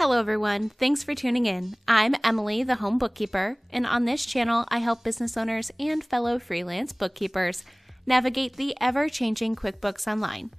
Hello, everyone. Thanks for tuning in. I'm Emily, the home bookkeeper, and on this channel, I help business owners and fellow freelance bookkeepers navigate the ever changing QuickBooks Online,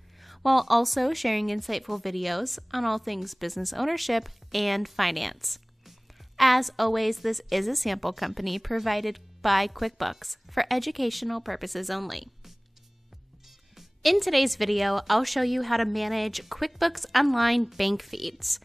while also sharing insightful videos on all things business ownership and finance. As always, this is a sample company provided by QuickBooks for educational purposes only. In today's video, I'll show you how to manage QuickBooks Online bank feeds.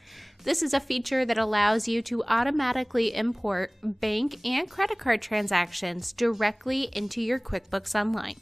This is a feature that allows you to automatically import bank and credit card transactions directly into your QuickBooks Online.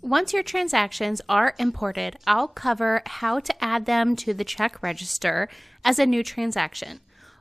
Once your transactions are imported, I'll cover how to add them to the check register as a new transaction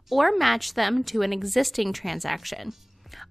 or match them to an existing transaction.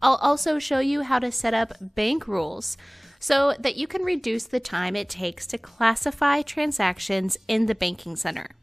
I'll also show you how to set up bank rules so that you can reduce the time it takes to classify transactions in the banking center.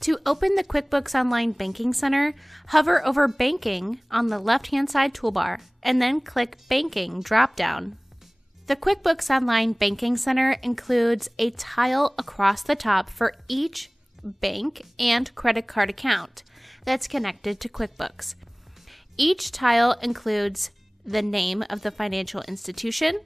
To open the QuickBooks Online Banking Center, hover over Banking on the left hand side toolbar and then click Banking drop down. The QuickBooks Online Banking Center includes a tile across the top for each bank and credit card account that's connected to QuickBooks. Each tile includes the name of the financial institution,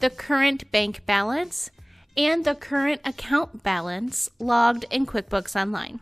the current bank balance, and the current account balance logged in QuickBooks Online.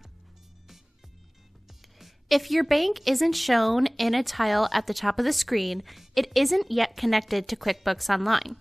If your bank isn't shown in a tile at the top of the screen, it isn't yet connected to QuickBooks Online.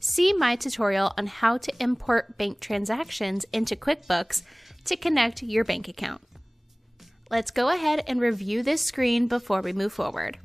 See my tutorial on how to import bank transactions into QuickBooks to connect your bank account. Let's go ahead and review this screen before we move forward.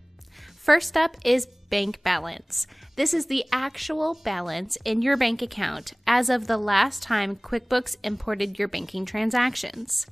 First up is bank balance. This is the actual balance in your bank account as of the last time QuickBooks imported your banking transactions.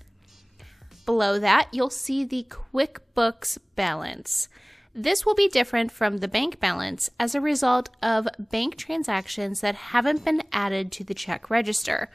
Below that, you'll see the QuickBooks balance. This will be different from the bank balance as a result of bank transactions that haven't been added to the check register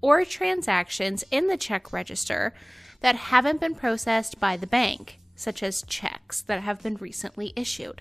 or transactions in the check register that haven't been processed by the bank, such as checks that have been recently issued.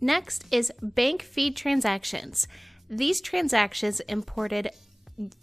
Next is bank feed transactions. These transactions imported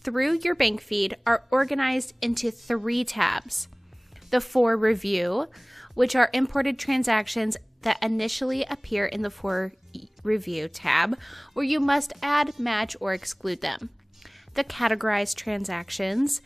through your bank feed are organized into three tabs. The for review, which are imported transactions that initially appear in the for review tab, where you must add, match, or exclude them. The categorized transactions,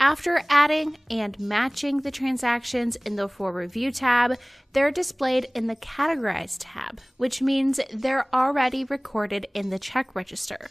after adding and matching the transactions in the For Review tab, they're displayed in the Categorized tab, which means they're already recorded in the check register.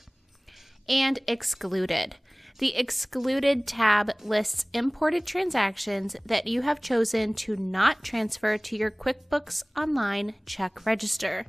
And Excluded. The Excluded tab lists imported transactions that you have chosen to not transfer to your QuickBooks Online check register.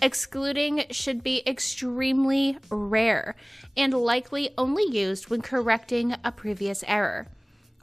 Excluding should be extremely rare and likely only used when correcting a previous error.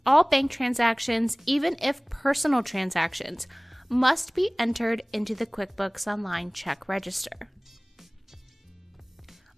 All bank transactions, even if personal transactions, must be entered into the QuickBooks Online check register.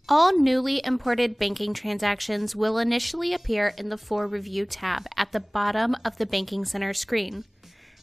All newly imported banking transactions will initially appear in the For Review tab at the bottom of the Banking Center screen.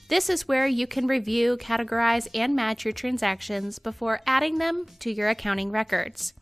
This is where you can review, categorize, and match your transactions before adding them to your accounting records.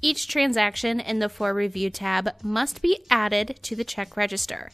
Each transaction in the For Review tab must be added to the check register,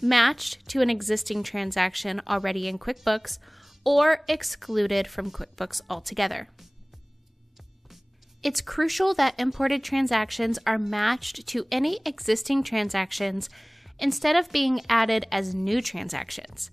matched to an existing transaction already in QuickBooks, or excluded from QuickBooks altogether. It's crucial that imported transactions are matched to any existing transactions instead of being added as new transactions.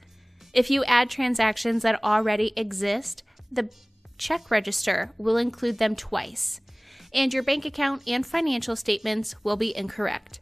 If you add transactions that already exist, the check register will include them twice, and your bank account and financial statements will be incorrect.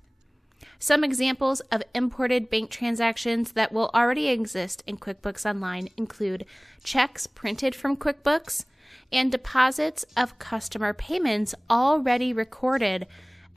Some examples of imported bank transactions that will already exist in QuickBooks Online include checks printed from QuickBooks and deposits of customer payments already recorded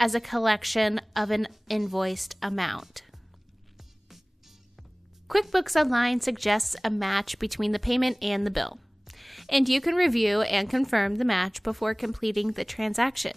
as a collection of an invoiced amount. QuickBooks Online suggests a match between the payment and the bill, and you can review and confirm the match before completing the transaction.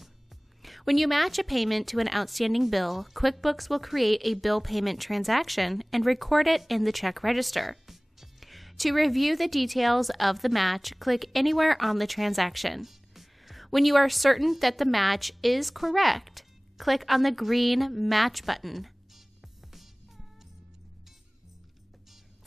When you match a payment to an outstanding bill, QuickBooks will create a bill payment transaction and record it in the check register. To review the details of the match, click anywhere on the transaction. When you are certain that the match is correct, click on the green Match button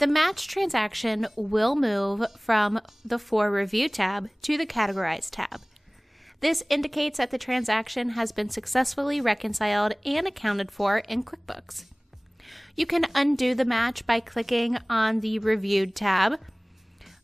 The match transaction will move from the For Review tab to the Categorize tab. This indicates that the transaction has been successfully reconciled and accounted for in QuickBooks. You can undo the match by clicking on the Reviewed tab,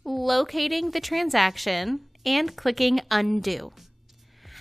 locating the transaction, and clicking Undo.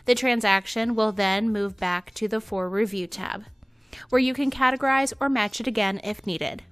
The transaction will then move back to the For Review tab, where you can categorize or match it again if needed.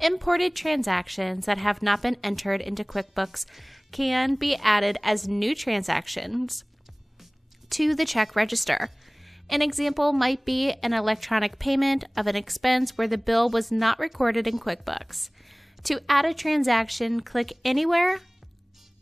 Imported transactions that have not been entered into QuickBooks can be added as new transactions to the check register. An example might be an electronic payment of an expense where the bill was not recorded in QuickBooks. To add a transaction, click anywhere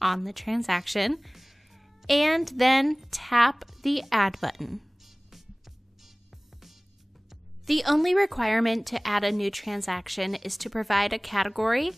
on the transaction and then tap the Add button. The only requirement to add a new transaction is to provide a category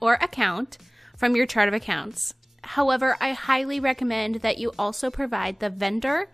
or account from your chart of accounts. However, I highly recommend that you also provide the vendor,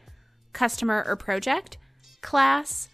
customer or project, class,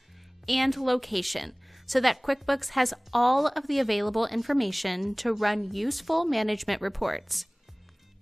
and location so that QuickBooks has all of the available information to run useful management reports.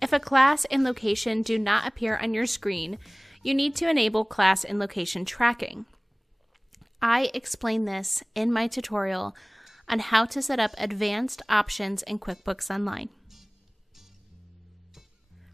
If a class and location do not appear on your screen, you need to enable class and location tracking. I explain this in my tutorial on how to set up advanced options in QuickBooks Online.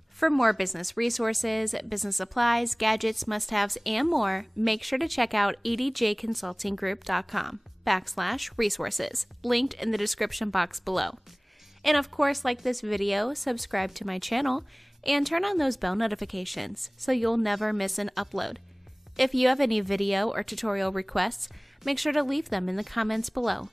For more business resources, business supplies, gadgets, must-haves, and more, make sure to check out edjconsultinggroup.com backslash resources, linked in the description box below. And of course, like this video, subscribe to my channel, and turn on those bell notifications so you'll never miss an upload. If you have any video or tutorial requests, make sure to leave them in the comments below.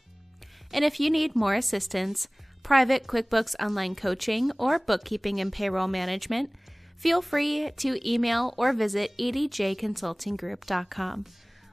And if you need more assistance, private QuickBooks online coaching, or bookkeeping and payroll management, feel free to email or visit edjconsultinggroup.com.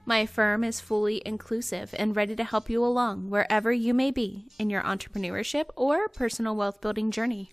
My firm is fully inclusive and ready to help you along wherever you may be in your entrepreneurship or personal wealth building journey.